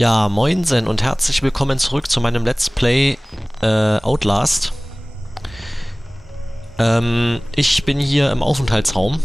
Ja, moinsen und herzlich willkommen zurück zu meinem Let's Play äh, Outlast. Ähm, ich bin hier im Aufenthaltsraum.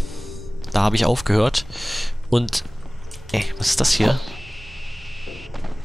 Da habe ich aufgehört. Und, ey, was ist das hier?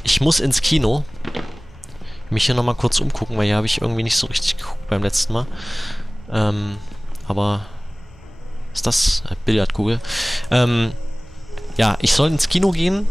Ich muss ins Kino. Mich hier nochmal kurz umgucken, weil hier habe ich irgendwie nicht so richtig geguckt beim letzten Mal. Ähm, aber... Ist das? Äh, Billardkugel. Ähm, ja, ich soll ins Kino gehen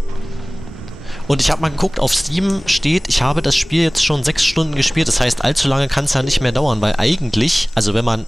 und ich habe mal geguckt, auf Steam steht, ich habe das Spiel jetzt schon sechs Stunden gespielt. Das heißt, allzu lange kann es ja nicht mehr dauern, weil eigentlich, also wenn man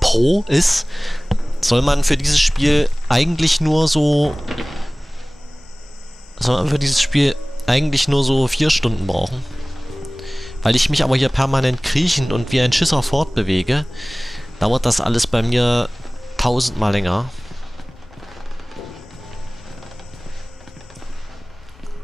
Pro ist, soll man für dieses Spiel eigentlich nur so... Soll man für dieses Spiel eigentlich nur so vier Stunden brauchen. Weil ich mich aber hier permanent kriechend und wie ein Schisser fortbewege, dauert das alles bei mir tausendmal länger.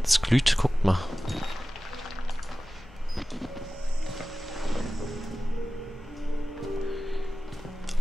Es glüht, guckt mal.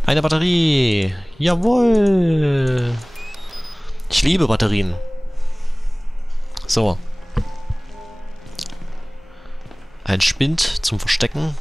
Eine Batterie! Jawohl! Ich liebe Batterien. So. Ein Spind zum Verstecken.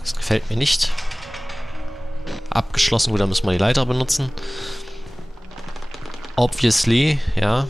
Das gefällt mir nicht. Abgeschlossen, gut, dann müssen wir die Leiter benutzen. Obviously, ja.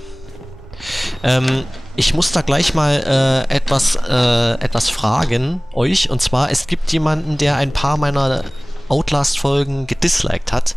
Ähm, ich muss da gleich mal äh, etwas, äh, etwas fragen, euch. Und zwar, es gibt jemanden, der ein paar meiner Outlast-Folgen gedisliked hat.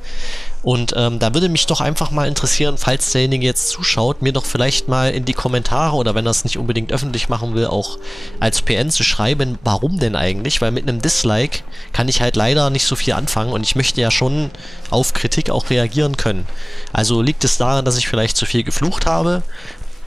Und ähm, da würde mich doch einfach mal interessieren, falls derjenige jetzt zuschaut, mir doch vielleicht mal in die Kommentare oder wenn er es nicht unbedingt öffentlich machen will, auch als PN zu schreiben, warum denn eigentlich? Weil mit einem Dislike kann ich halt leider nicht so viel anfangen und ich möchte ja schon auf Kritik auch reagieren können. Also liegt es daran, dass ich vielleicht zu viel geflucht habe?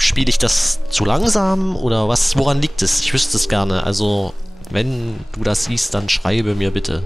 Spiele ich das zu langsam oder was? Woran liegt es? Ich wüsste es gerne. Also, wenn du das siehst, dann schreibe mir bitte.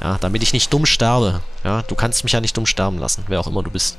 Ja, damit ich nicht dumm sterbe. Ja, du kannst mich ja nicht dumm sterben lassen, wer auch immer du bist.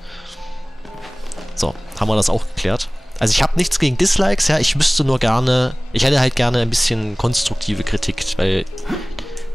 So, haben wir das auch geklärt. Also ich habe nichts gegen Dislikes, ja, ich wüsste nur gerne, ich hätte halt gerne ein bisschen konstruktive Kritik, weil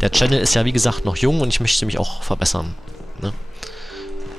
der Channel ist ja wie gesagt noch jung und ich möchte mich auch verbessern. Ne?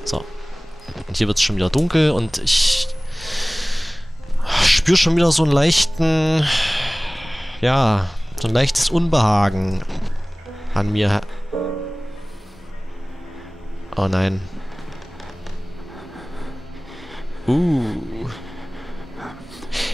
So. Und hier wird es schon wieder dunkel und ich spüre schon wieder so einen leichten, ja, so ein leichtes Unbehagen an mir. Oh nein. Uh.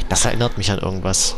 Das erinnert mich an irgendwas.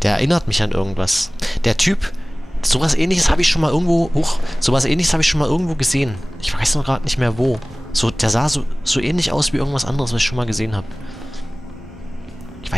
Der erinnert mich an irgendwas. Der Typ, sowas ähnliches habe ich schon mal irgendwo, hoch, sowas ähnliches habe ich schon mal irgendwo gesehen. Ich weiß noch gerade nicht mehr wo. So, der sah so, so ähnlich aus wie irgendwas anderes, was ich schon mal gesehen habe.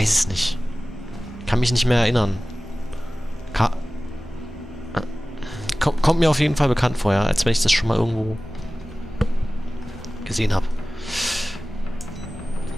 Weiß es nicht. Kann mich nicht mehr erinnern. Ka Komm, kommt mir auf jeden Fall bekannt vor, ja, als wenn ich das schon mal irgendwo gesehen habe.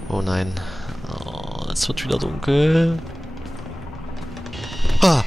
Oh nein. Oh, es wird wieder dunkel. Ah.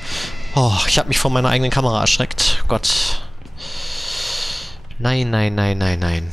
Oh, ich habe mich von meiner eigenen Kamera erschreckt. Gott. Nein, nein, nein, nein, nein.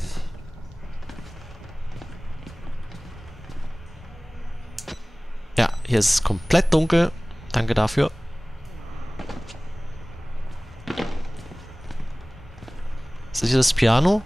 Ja, hier ist es komplett dunkel. Danke dafür. Ist das hier das Piano?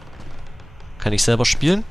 Kann ich selber spielen?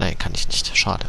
Nein, kann ich nicht. Schade.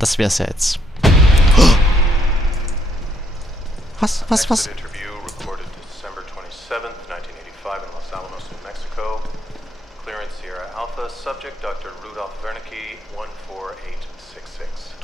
Das wär's ja jetzt. Was? Was? Was?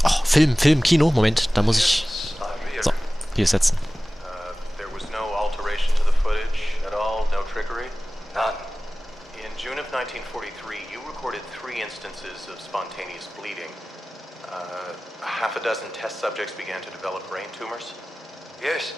Oh, Film, Film, Kino. Moment, da muss ich... So, hier setzen. Uh, there was no alteration to the footage at all, no trickery? None. In June of 1943, you recorded three instances of spontaneous bleeding. Uh, half a dozen test subjects began to develop brain tumors? Yes.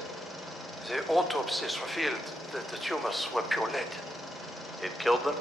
The autopsies revealed that the tumors were pure lead. It killed them?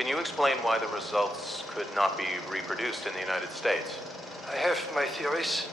Can you explain why the results could not be reproduced in the United States? I have my theories.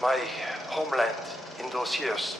My homeland in those years.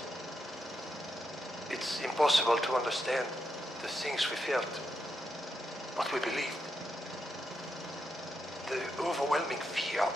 It's impossible to understand the things we felt, what we believed. The overwhelming fear,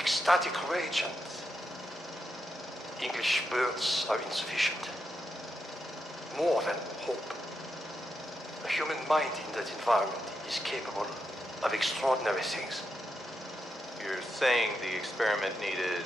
ecstatic rage, and English words are insufficient. More than hope. A human mind in that environment is capable of extraordinary things. You're saying the experiment needed.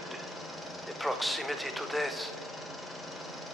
A proximity to death,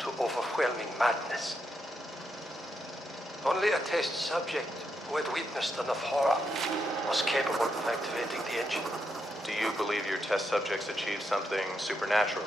to overwhelming madness. Only a test subject who had witnessed enough horror was capable of activating the engine. Do you believe your test subjects achieved something supernatural?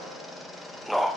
No,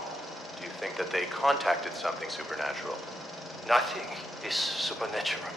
Do you think that they contacted something supernatural? Nothing is supernatural.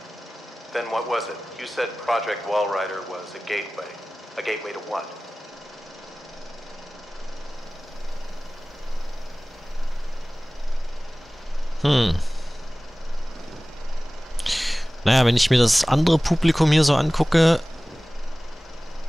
Then what was it? You said Project Wallrider was a gateway. A gateway to what? Hm. Naja, wenn ich mir das andere Publikum hier so angucke,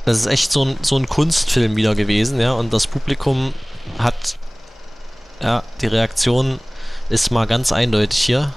das ist echt so ein, so ein Kunstfilm wieder gewesen, ja, und das Publikum hat, ja, die Reaktion ist mal ganz eindeutig hier.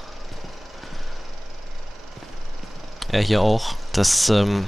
Ja, hier auch. Das, ähm,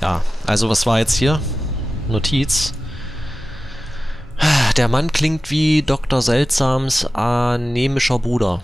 ja, also was war jetzt hier? Notiz. Der Mann klingt wie Dr. Seltsams anämischer Bruder.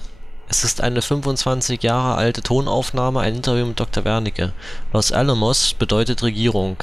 Es ist eine 25 Jahre alte Tonaufnahme, ein Interview mit Dr. Wernicke. Los Alamos bedeutet Regierung.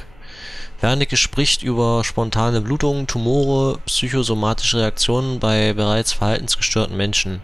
Wernicke spricht über spontane Blutungen, Tumore, psychosomatische Reaktionen bei bereits verhaltensgestörten Menschen.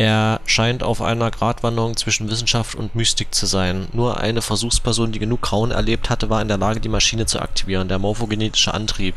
Er scheint auf einer Gratwanderung zwischen Wissenschaft und Mystik zu sein. Nur eine Versuchsperson, die genug Grauen erlebt hatte, war in der Lage, die Maschine zu aktivieren, der morphogenetische Antrieb.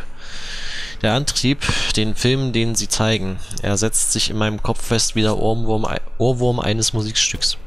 Der Antrieb, den Film, den sie zeigen. Er setzt sich in meinem Kopf fest wie der Ohrwurm, Ohrwurm eines Musikstücks.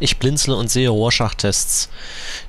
Ich blinzle und sehe Rorschach-Tests,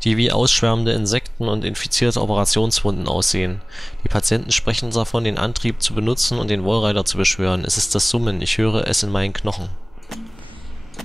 die wie ausschwärmende Insekten und infizierte Operationswunden aussehen. Die Patienten sprechen davon, den Antrieb zu benutzen und den Wallrider zu beschwören. Es ist das Summen, ich höre es in meinen Knochen.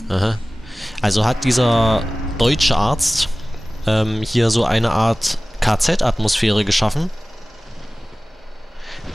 Aha. Also hat dieser deutsche Arzt ähm, hier so eine Art KZ-Atmosphäre geschaffen,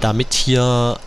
damit hier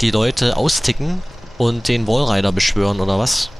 die Leute austicken und den Wallrider beschwören, oder was?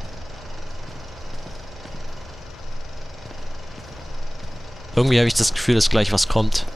Irgendwie habe ich das Gefühl, dass gleich was kommt.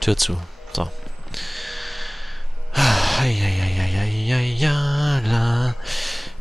Tür zu. So.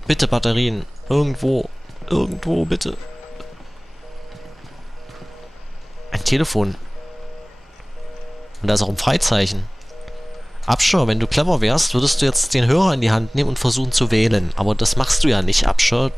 Bitte Batterien. Irgendwo. Irgendwo, bitte. Ein Telefon. Und da ist auch ein Freizeichen. Abschir, wenn du clever wärst, würdest du jetzt den Hörer in die Hand nehmen und versuchen zu wählen. Aber das machst du ja nicht, Abschir.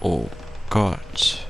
Oh Gott.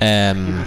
Ähm.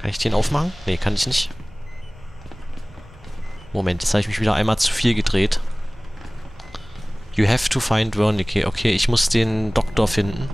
Kann ich den aufmachen? Nee, kann ich nicht. Moment, jetzt habe ich mich wieder einmal zu viel gedreht. You have to find Wernicke. Okay, ich muss den Doktor finden.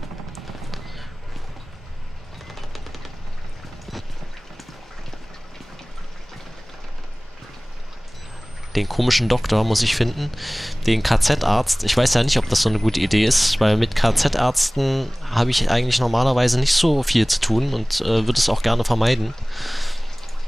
Den komischen Doktor muss ich finden. Den KZ-Arzt. Ich weiß ja nicht, ob das so eine gute Idee ist, weil mit KZ-Ärzten habe ich eigentlich normalerweise nicht so viel zu tun und äh, würde es auch gerne vermeiden,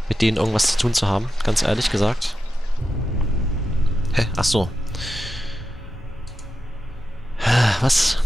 mit denen irgendwas zu tun zu haben, ganz ehrlich gesagt. Hä? Ach so. Was?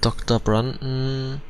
Dr. Brunton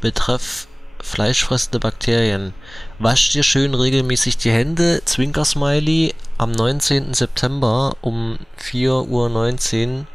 betreff fleischfressende Bakterien. Wasch dir schön regelmäßig die Hände. Zwinker-Smiley. Am 19. September um 4.19 Uhr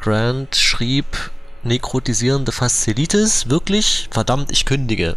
Grant schrieb nekrotisierende Faszelitis. Wirklich? Verdammt, ich kündige.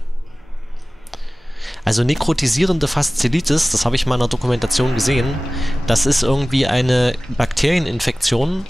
Also nekrotisierende Faszelitis, das habe ich in der Dokumentation gesehen, das ist irgendwie eine Bakterieninfektion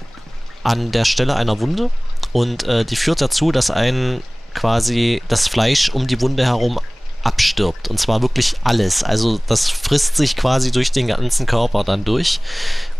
an der Stelle einer Wunde und äh, die führt dazu, dass ein quasi das Fleisch um die Wunde herum abstirbt. Und zwar wirklich alles. Also das frisst sich quasi durch den ganzen Körper dann durch.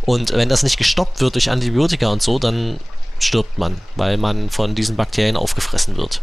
Und wenn das nicht gestoppt wird durch Antibiotika und so, dann stirbt man, weil man von diesen Bakterien aufgefressen wird.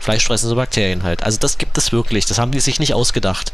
Fleischfressende Bakterien halt. Also das gibt es wirklich. Das haben die sich nicht ausgedacht.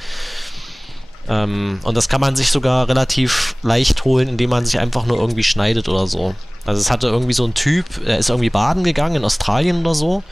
Ähm, und das kann man sich sogar relativ leicht holen, indem man sich einfach nur irgendwie schneidet oder so. Also es hatte irgendwie so ein Typ, er ist irgendwie baden gegangen in Australien oder so.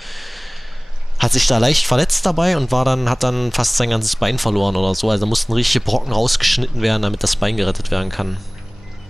hat sich da leicht verletzt dabei und war dann, hat dann fast sein ganzes Bein verloren oder so. Also da mussten richtige Brocken rausgeschnitten werden, damit das Bein gerettet werden kann.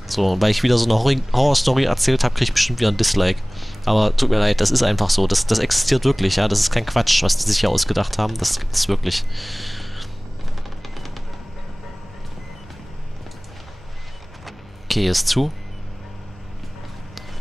So, weil ich wieder so eine Horror- Horror-Story erzählt habe, kriege ich bestimmt wieder ein Dislike. Aber tut mir leid, das ist einfach so. Das, das existiert wirklich, ja. Das ist kein Quatsch, was die sich hier ausgedacht haben. Das gibt es wirklich. Okay, hier ist zu.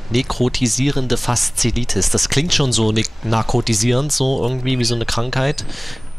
Nekrotisierende Faszilitis. Das klingt schon so ne narkotisierend, so irgendwie wie so eine Krankheit.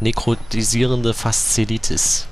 Nekrotisierende Faszilitis.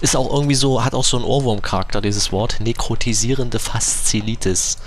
Ist auch irgendwie so, hat auch so einen Ohrwurm-Charakter, dieses Wort. Nekrotisierende Faszilitis.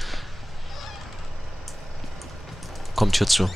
Kommt hier zu.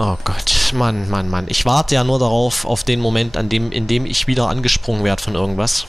Oh Gott, Mann, Mann, Mann. Ich warte ja nur darauf, auf den Moment, an dem, in dem ich wieder angesprungen werde von irgendwas.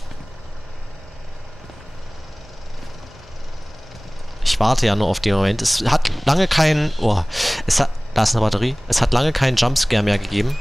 Ich warte ja nur auf den Moment. Es hat lange keinen... Oh, es hat... Da ist eine Batterie. Es hat lange keinen Jumpscare mehr gegeben.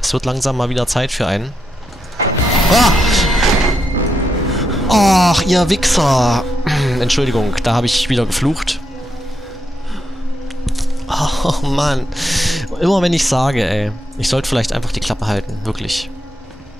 Es wird langsam mal wieder Zeit für einen. Ah! Ach, ihr Wichser. Entschuldigung, da habe ich wieder geflucht. Oh, Mann. Immer wenn ich sage, ey, ich sollte vielleicht einfach die Klappe halten. Wirklich.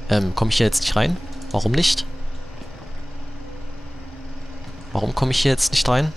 Ähm, komme ich hier jetzt nicht rein? Warum nicht? Warum komme ich hier jetzt nicht rein?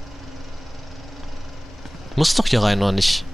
Muss doch hier rein, oder nicht?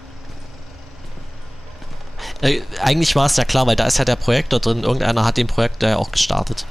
Äh, eigentlich war es ja klar, weil da ist ja der Projektor drin. Irgendeiner hat den Projektor ja auch gestartet.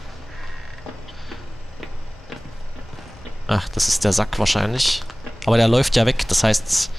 Ach, das ist der Sack wahrscheinlich. Aber der läuft ja weg, das heißt,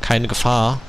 keine Gefahr.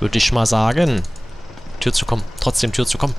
Würde ich mal sagen. Tür zu kommen. Trotzdem Tür zu kommen.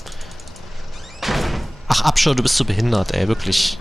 Ach, Abschau, du bist so behindert, ey, wirklich.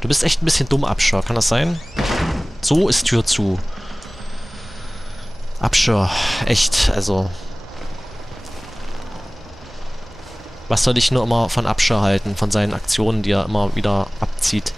Du bist echt ein bisschen dumm, Abschau. Kann das sein? So ist Tür zu. Abschau. Echt, also... Was soll ich nur immer von Abschau halten? Von seinen Aktionen, die er immer wieder abzieht.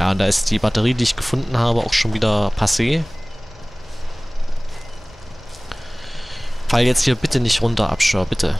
Ja, und da ist die Batterie, die ich gefunden habe, auch schon wieder passé. Fall jetzt hier bitte nicht runter, Abschau, bitte.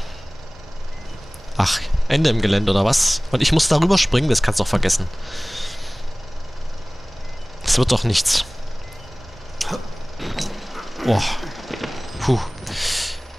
Ach, Ende im Gelände, oder was? Und ich muss darüber springen? Das kannst du doch vergessen. Das wird doch nichts. Boah. Puh.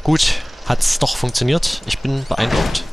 Gut, hat's doch funktioniert. Ich bin beeindruckt.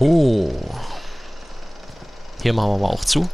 Oh. Hier machen wir mal auch zu.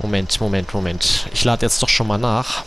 Moment, Moment, Moment. Ich lade jetzt doch schon mal nach.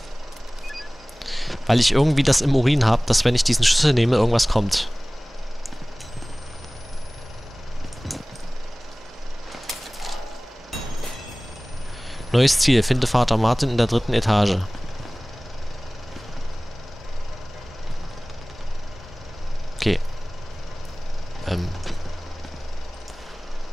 Weil ich irgendwie das im Urin habe, dass wenn ich diesen Schlüssel nehme, irgendwas kommt. Neues Ziel. Finde Vater Martin in der dritten Etage. Okay. Ähm.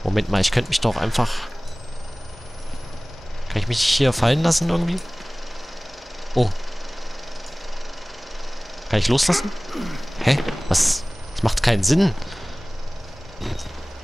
Moment mal, ich könnte mich doch einfach... Kann ich mich hier fallen lassen irgendwie? Oh. Kann ich loslassen? Hä? Was? Das macht keinen Sinn.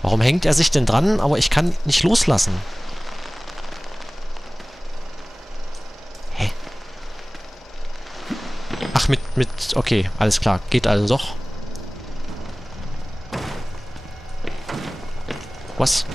Warum hängt er sich denn dran, aber ich kann nicht loslassen? Hä? Ach, mit, mit... Okay, alles klar. Geht also doch. Was?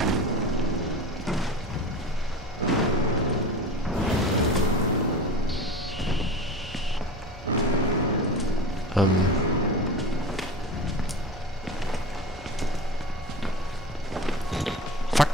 Ähm. Fuck.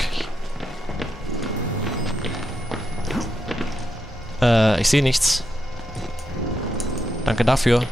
Äh, ich sehe nichts. Danke dafür.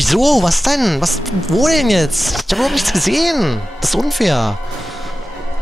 Wieso? Was denn? Was? Wo denn jetzt? Ich habe überhaupt nichts gesehen. Das ist unfair.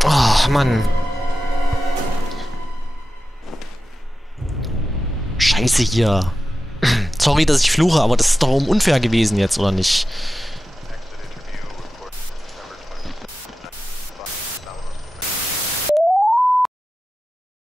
Oh, Mann. Scheiße hier. Sorry, dass ich fluche, aber das ist doch unfair gewesen jetzt, oder nicht?